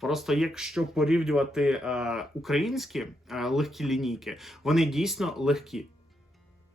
Просто якщо порівнювати е, українські е, легкі лінійки, вони дійсно легкі.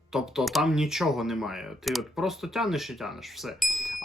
Тобто там нічого немає. Ти от просто тянеш і тянеш все.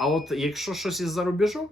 А от якщо щось із-за рубежу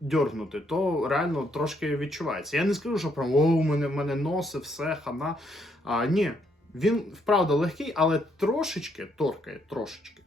дьоргнути, то реально трошки відчувається. Я не скажу, що прям о, у мене, в мене носи, все, хана. А, ні, він вправду легкий, але трошечки торкає, трошечки.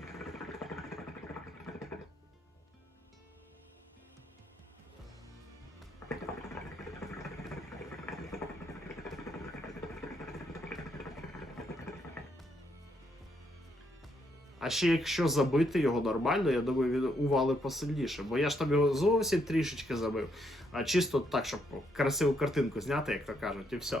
А ще якщо забити його нормально, я думаю, він ували посильніше. Бо я ж там його зовсім трішечки забив. А чисто так, щоб красиву картинку зняти, як то кажуть, і все.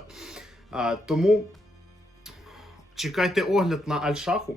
А, тому чекайте огляд на Альшаху.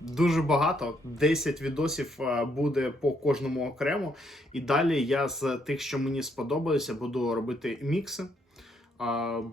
Дуже багато, 10 відосів буде по кожному окремо. І далі я з тих, що мені сподобалося, буду робити мікси.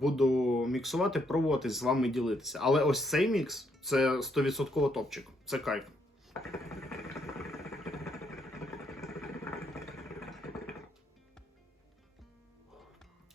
Буду міксувати, пробувати з вами ділитися. Але ось цей мікс це 100% топчик. Це кайф.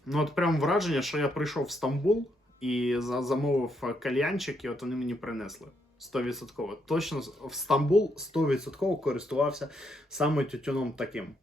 Ну, от прям враження, що я прийшов в Стамбул і замовив кальянчик, і от вони мені принесли. 100%. Точно в Стамбул 100% користувався саме тютюном таким.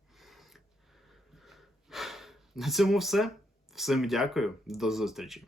На цьому все. Всім дякую, до зустрічі.